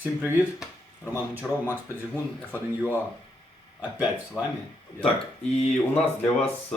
Всем привет! Роман Гончаров, Макс Подзигун, F1UA опять с вами. Я- Так, і у нас для вас е,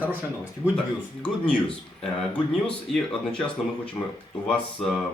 Хорошие новости. Good news. good news. Е, Good news, і одночасно ми хочемо у вас е,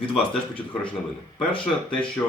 від вас теж почути хороші новини. Перше, те, що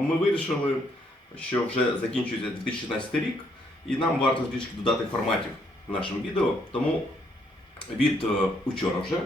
ми вирішили, що вже закінчується 2016 рік, і нам варто трішки додати форматів нашим відео. Тому від е, учора вже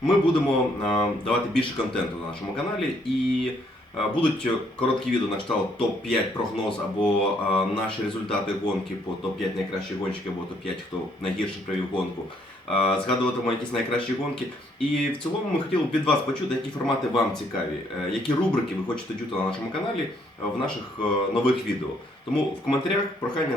ми будемо е, давати більше контенту на нашому каналі і. Е, Будуть короткі відео на кшталт топ-5 прогноз або е, наші результати гонки по топ-5 найкращих гонщиків або топ-5, хто найгірше провів гонку. Е, Згадуватимемо якісь найкращі гонки. І в цілому ми хотіли б від вас почути, які формати вам цікаві, е, які рубрики ви хочете чути на нашому каналі е, в наших е, нових відео. Тому в коментарях прохання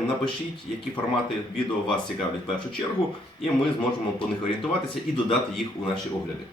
напишіть, які формати відео вас цікавлять в першу чергу, і ми зможемо по них орієнтуватися і додати їх у наші огляди.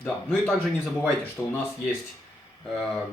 Да. Ну и также не забывайте, что у нас есть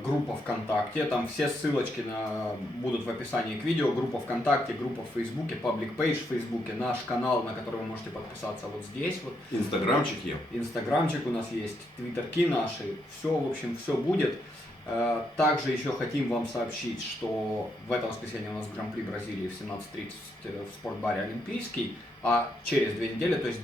группа ВКонтакте. Там все ссылочки на, будут в описании к видео. Группа ВКонтакте, группа в Фейсбуке, паблик пейдж в Фейсбуке, наш канал, на который вы можете подписаться вот здесь. Вот. Інстаграмчик є. Инстаграмчик у нас есть, твиттерки наши, все, в общем, все будет. Э, Также еще хотим вам сообщить, что в это воскресенье у нас Гран-при Бразилии в 17.30 в спортбаре Олимпийский, а через две недели, то есть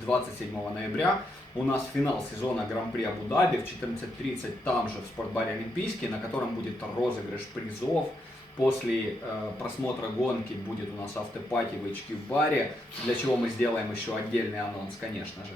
27 ноября, у нас финал сезона Гран-при Абу-Даби в 14.30 там же в спортбаре Олимпийский, на котором будет розыгрыш призов. После э, просмотра гонки будет у нас автопати в очки в баре, для чего мы сделаем еще отдельный анонс, конечно же.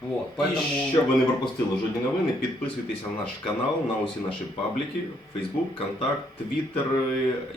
Вот, поэтому... І щоб не пропустили жодні новини, підписуйтеся на наш канал, на усі наші пабліки: Facebook, Контакт, Twitter,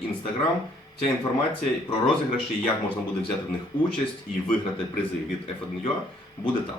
Instagram. Ця інформація про розіграші, як можна буде взяти в них участь і виграти призи від F1UA, буде там.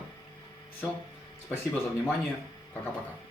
Все. Спасибо за внимание. Пока-пока.